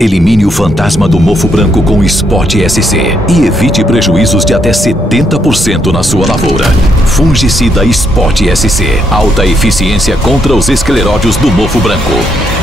Elimine o fantasma do mofo branco com Spot SC e evite prejuízos de até 70% na sua lavoura. Fungicida Spot SC. Alta eficiência contra os escleródios do mofo branco.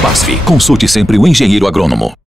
BASF. Consulte sempre o engenheiro agrônomo.